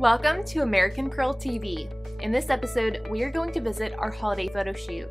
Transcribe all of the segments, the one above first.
Welcome to American Pearl TV. In this episode, we are going to visit our holiday photo shoot.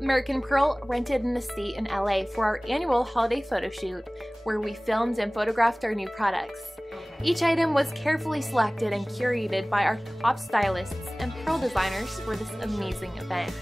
American Pearl rented an estate in LA for our annual holiday photo shoot, where we filmed and photographed our new products. Each item was carefully selected and curated by our top stylists and pearl designers for this amazing event.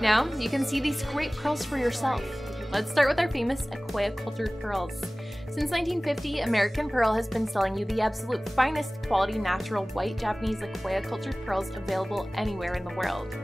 Now, you can see these great pearls for yourself. Let's start with our famous Akoya cultured pearls. Since 1950, American Pearl has been selling you the absolute finest quality natural white Japanese Akoya cultured pearls available anywhere in the world.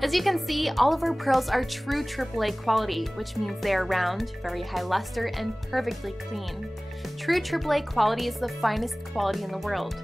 As you can see, all of our pearls are true AAA quality, which means they are round, very high luster, and perfectly clean. True AAA quality is the finest quality in the world.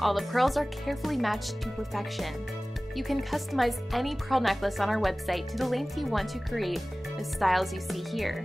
All the pearls are carefully matched to perfection. You can customize any pearl necklace on our website to the length you want to create the styles you see here.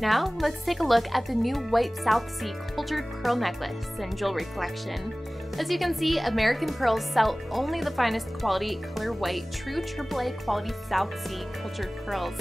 Now, let's take a look at the new White South Sea Cultured Pearl Necklace and Jewelry Collection. As you can see, American Pearls sell only the finest quality color white, true AAA quality South Sea cultured pearls.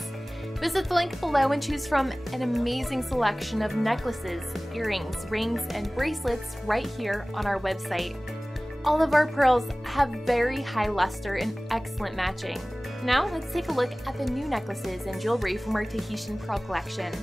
Visit the link below and choose from an amazing selection of necklaces, earrings, rings, and bracelets right here on our website. All of our pearls have very high luster and excellent matching. Now let's take a look at the new necklaces and jewelry from our Tahitian Pearl collection.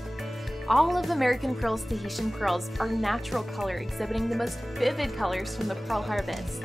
All of American Pearl's Tahitian pearls are natural color, exhibiting the most vivid colors from the pearl harvest.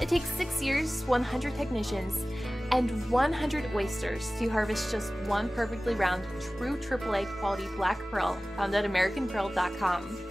It takes 6 years, 100 technicians, and 100 oysters to harvest just one perfectly round, true AAA quality black pearl found at AmericanPearl.com.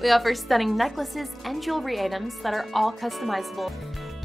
We offer stunning necklaces and jewelry items that are all customizable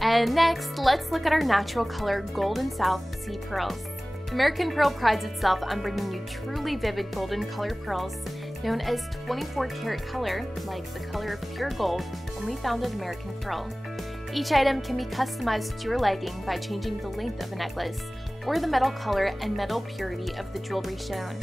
and next, let's look at our natural color Golden South Sea Pearls. American Pearl prides itself on bringing you truly vivid golden color pearls known as 24 karat color, like the color of pure gold, only found at American Pearl. Each item can be customized to your liking by changing the length of a necklace or the metal color and metal purity of the jewelry shown.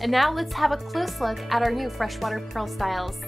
And now let's have a close look at our new freshwater pearl styles.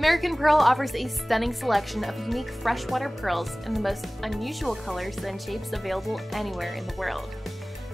American Pearl offers a stunning selection of unique freshwater pearls in the most unusual colors and shapes available anywhere in the world.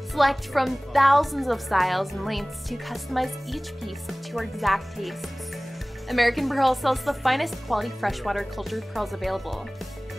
Select from thousands of styles and lengths to customize each piece to your exact tastes. American Pearl sells the finest quality freshwater cultured pearls available.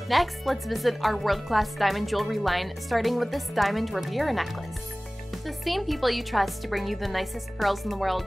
Next, let's visit our world-class diamond jewelry line, starting with this diamond Riviera necklace. The same people you trust to bring you the nicest pearls in the world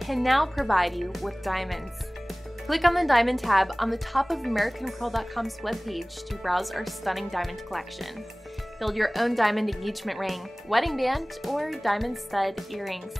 can now provide you with diamonds. Click on the Diamond tab on the top of AmericanPearl.com's webpage to browse our stunning diamond collection. Build your own diamond engagement ring, wedding band, or diamond stud earrings.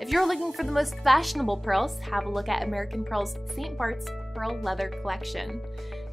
If you're looking for the most fashionable pearls, have a look at American Pearl's St. Bart's Pearl Leather Collection.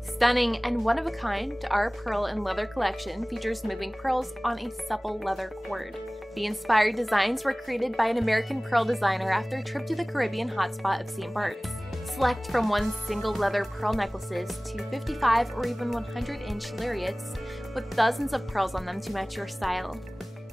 Stunning and one of a kind, our pearl and leather collection features moving pearls on a supple leather cord. The inspired designs were created by an American pearl designer after a trip to the Caribbean hotspot of St. Bart's. Select from one single leather pearl necklaces to 55 or even 100 inch lariats with dozens of pearls on them to match your style.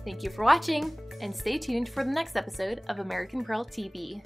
Thank you for watching, and stay tuned for the next episode of American Pearl TV.